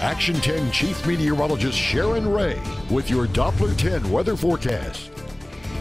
Action 10 Chief Meteorologist Sharon Ray with your Doppler 10 weather forecast.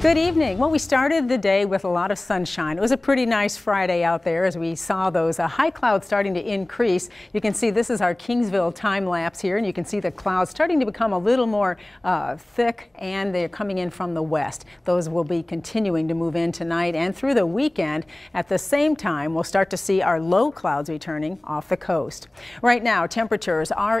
Good evening. Well, we started the day with a lot of sunshine. It was a pretty nice Friday out there as we saw those uh, high clouds starting to increase. You can see this is our Kingsville time lapse here, and you can see the clouds starting to become a little more uh, thick, and they're coming in from the west. Those will be continuing to move in tonight and through the weekend. At the same time, we'll start to see our low clouds returning off the coast. Right now, temperatures are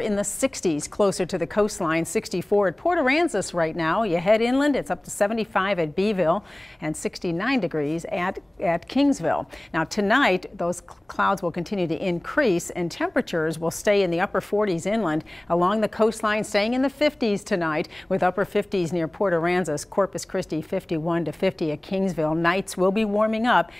in the 60s closer to the coastline, 64 at Port Aransas right now. You head inland, it's up to 75 at Beeville and 69 degrees at, at Kingsville. Now tonight, those clouds will continue to increase and temperatures will stay in the upper 40s inland along the coastline, staying in the 50s tonight with upper 50s near Port Aransas, Corpus Christi 51 to 50 at Kingsville. Nights will be warming up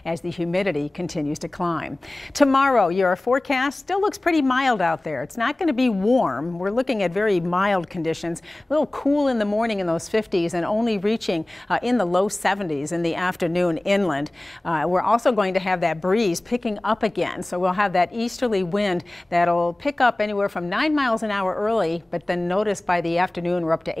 as the humidity continues to climb. Tomorrow, your forecast still looks pretty mild out there. It's not going to be warm. We're looking at very mild conditions, a little cool in the morning in those 50s and only reaching uh, in in the low 70s in the afternoon inland. Uh, we're also going to have that breeze picking up again. So we'll have that easterly wind that'll pick up anywhere from 9 miles an hour early, but then notice by the afternoon we're up to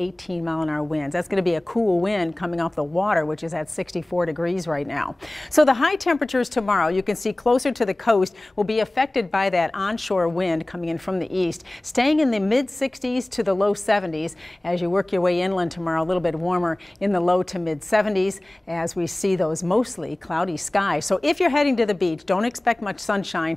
18 mile an hour winds. That's going to be a cool wind coming off the water, which is at 64 degrees right now. So the high temperatures tomorrow, you can see closer to the coast, will be affected by that onshore wind coming in from the east, staying in the mid 60s to the low 70s as you work your way inland tomorrow, a little bit warmer in the low to mid 70s as we see those mostly cloudy skies. So if you're heading to the beach, don't expect much sunshine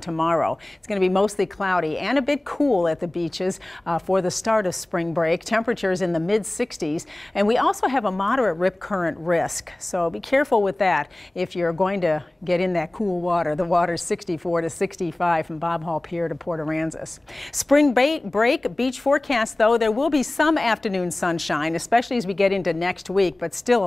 tomorrow. It's going to be mostly cloudy and a bit cool at the beaches uh, for the start of spring break. Temperatures in the mid 60s. And we also have a moderate rip current risk. So be careful with that if you're going to get in that cool water. The water's 64 to 65 from Bob Hall Pier to Port Aransas. Spring break beach forecast, though, there will be some afternoon sunshine, especially as we get into next week, but still a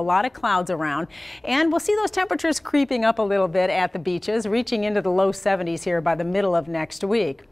lot of clouds around. And we'll see those temperatures creeping up a little bit at the beaches, reaching into the low 70s here by the middle of next week.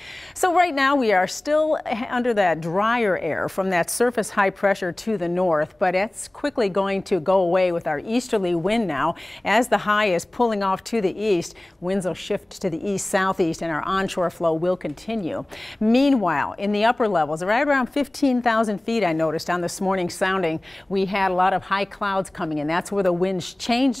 So right now we are still under that drier air from that surface high pressure to the north, but it's quickly going to go away with our easterly wind now. As the high is pulling off to the east, winds will shift to the east southeast and our onshore flow will continue. Meanwhile, in the upper levels, right around 15,000 feet I noticed on this morning sounding, we had a lot of high clouds coming and that's where the winds change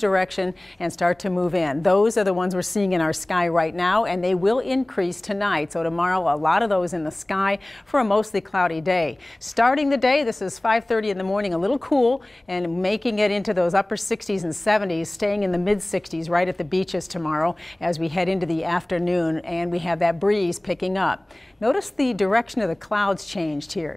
direction and start to move in. Those are the ones we're seeing in our sky right now, and they will increase tonight. So tomorrow, a lot of those in the sky for a mostly cloudy day. Starting the day, this is 5.30 in the morning, a little cool, and making it into those upper 60s and 70s, staying in the mid 60s right at the beaches tomorrow as we head into the afternoon, and we have that breeze picking up. Notice the direction of the clouds changed here.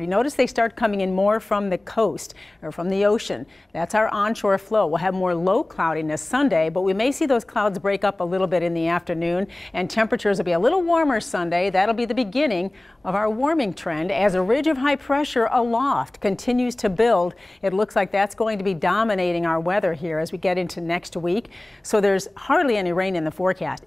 You notice they start coming in more from the coast or from the ocean. That's our onshore flow. We'll have more low cloudiness Sunday, but we may see those clouds break up a little bit in the afternoon and temperatures will be a little warmer Sunday. That'll be the beginning of our warming trend as a ridge of high pressure aloft continues to build. It looks like that's going to be dominating our weather here as we get into next week. So there's hardly any rain in the forecast.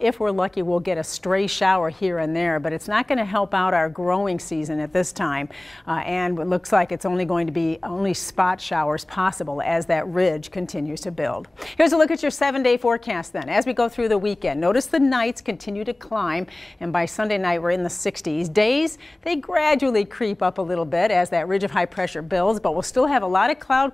If we're lucky, we'll get a stray shower here and there, but it's not going to help out out our growing season at this time. Uh, and it looks like it's only going to be only spot showers possible as that ridge continues to build. Here's a look at your seven day forecast then. As we go through the weekend, notice the nights continue to climb and by Sunday night we're in the 60s. Days, they gradually creep up a little bit as that ridge of high pressure builds, but we'll still have a lot of cloud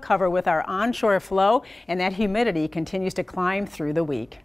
cover with our onshore flow and that humidity continues to climb through the week.